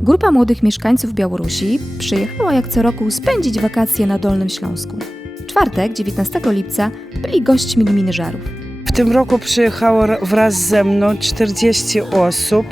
Grupa młodych mieszkańców Białorusi przyjechała jak co roku spędzić wakacje na Dolnym Śląsku. W czwartek, 19 lipca, byli gośćmi gminy Żarów. W tym roku przyjechało ra- wraz ze mną 40 osób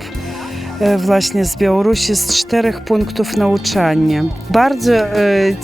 e, właśnie z Białorusi z czterech punktów nauczania. Bardzo e,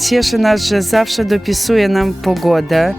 cieszy nas, że zawsze dopisuje nam pogoda,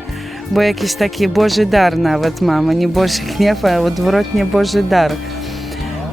bo jakiś taki Boży dar nawet mamy, nie Boży gniew, a odwrotnie Boży dar.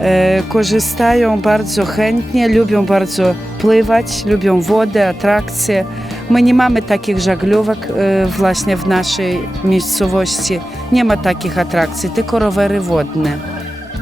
E, Korzystają bardzo chętnie, lubią bardzo pływać, lubią wodę, atrakcje. My nie mamy takich żaglówek e, właśnie w naszej miejscowości. Nie ma takich atrakcji, tylko rowery wodne.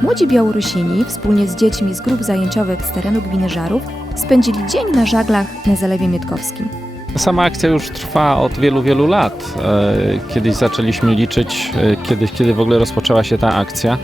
Młodzi Białorusini wspólnie z dziećmi z grup zajęciowych z terenu gminy Żarów spędzili dzień na żaglach na Zalewie Mietkowskim. Sama akcja już trwa od wielu, wielu lat. E, Kiedyś zaczęliśmy liczyć, e, kiedy, w ogóle rozpoczęła się ta akcja,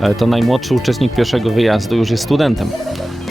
e, to najmłodszy uczestnik pierwszego wyjazdu już jest studentem,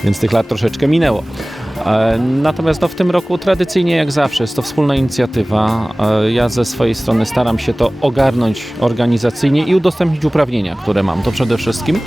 więc tych lat troszeczkę minęło. Natomiast no, w tym roku tradycyjnie jak zawsze jest to wspólna inicjatywa. Ja ze swojej strony staram się to ogarnąć organizacyjnie i udostępnić uprawnienia, które mam. To przede wszystkim.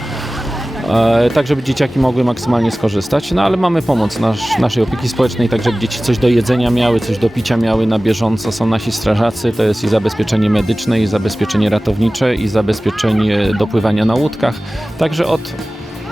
E, tak żeby dzieciaki mogły maksymalnie skorzystać. No ale mamy pomoc nasz, naszej opieki społecznej, tak żeby dzieci coś do jedzenia miały, coś do picia miały na bieżąco. Są nasi strażacy, to jest i zabezpieczenie medyczne, i zabezpieczenie ratownicze, i zabezpieczenie dopływania na łódkach. Także od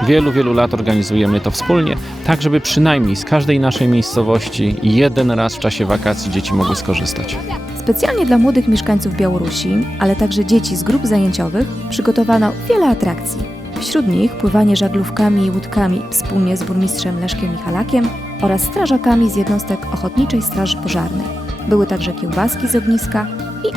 wielu, wielu lat organizujemy to wspólnie, tak żeby przynajmniej z każdej naszej miejscowości jeden raz w czasie wakacji dzieci mogły skorzystać. Specjalnie dla młodych mieszkańców Białorusi, ale także dzieci z grup zajęciowych, przygotowano wiele atrakcji. Wśród nich pływanie żaglówkami i łódkami wspólnie z burmistrzem Leszkiem Michalakiem oraz strażakami z jednostek Ochotniczej Straży Pożarnej. Były także kiełbaski z ogniska i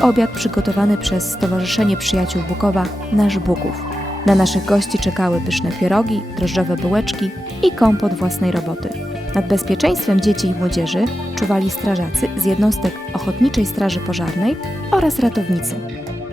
obiad przygotowany przez Stowarzyszenie Przyjaciół Bukowa Nasz Buków. Na naszych gości czekały pyszne pierogi, drożdżowe bułeczki i kompot własnej roboty. Nad bezpieczeństwem dzieci i młodzieży czuwali strażacy z jednostek Ochotniczej Straży Pożarnej oraz ratownicy.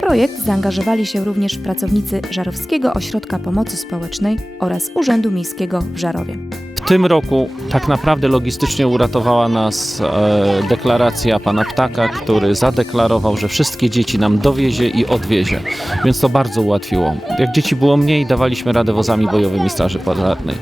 Projekt zaangażowali się również pracownicy Żarowskiego Ośrodka Pomocy Społecznej oraz Urzędu Miejskiego w Żarowie. W tym roku tak naprawdę logistycznie uratowała nas e, deklaracja pana Ptaka, który zadeklarował, że wszystkie dzieci nam dowiezie i odwiezie, więc to bardzo ułatwiło. Jak dzieci było mniej, dawaliśmy radę wozami bojowymi Straży Pożarnej.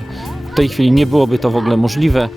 W tej chwili nie byłoby to w ogóle możliwe.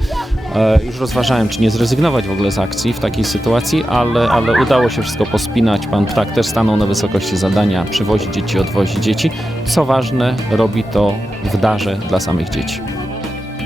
E, już rozważałem, czy nie zrezygnować w ogóle z akcji w takiej sytuacji, ale, ale udało się wszystko pospinać. Pan Ptak też stanął na wysokości zadania, przywozi dzieci, odwozi dzieci. Co ważne, robi to w darze dla samych dzieci.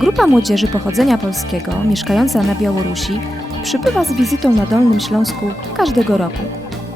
Grupa młodzieży pochodzenia polskiego mieszkająca na Białorusi przybywa z wizytą na Dolnym Śląsku każdego roku.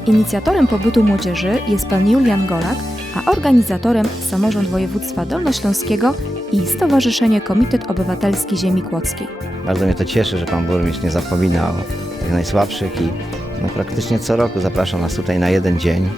Inicjatorem pobytu młodzieży jest pan Julian Golak, a organizatorem Samorząd Województwa Dolnośląskiego i Stowarzyszenie Komitet Obywatelski Ziemi Kłodzkiej. Bardzo mnie to cieszy, że Pan Burmistrz nie zapomina o tych najsłabszych i no, praktycznie co roku zaprasza nas tutaj na jeden dzień,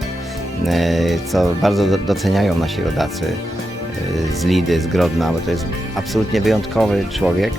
e, co bardzo do- doceniają nasi rodacy e, z Lidy, z Grodna, bo to jest absolutnie wyjątkowy człowiek.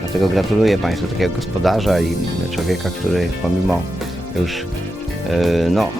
Dlatego gratuluję Państwu takiego gospodarza i człowieka, który pomimo już e, no,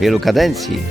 wielu kadencji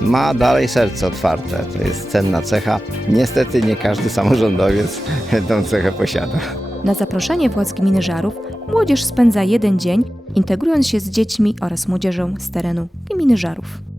ma dalej serce otwarte. To jest cenna cecha. Niestety nie każdy samorządowiec tę cechę posiada. Na zaproszenie władz gminy Żarów młodzież spędza jeden dzień, integrując się z dziećmi oraz młodzieżą z terenu gminy Żarów.